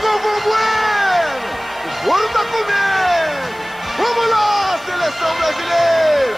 Galvão Bueno! O couro tá comendo! Vamos lá, seleção brasileira!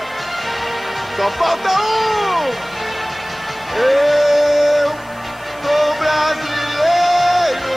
Só falta um! Eu sou brasileiro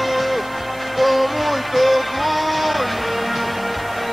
com muito orgulho,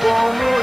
com muito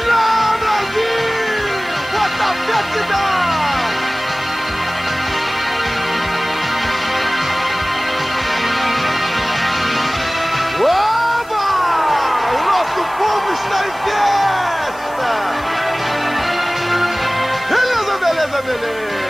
Vamos lá, Brasil! Que dá! Oba! O nosso povo está em festa! Beleza, beleza, beleza!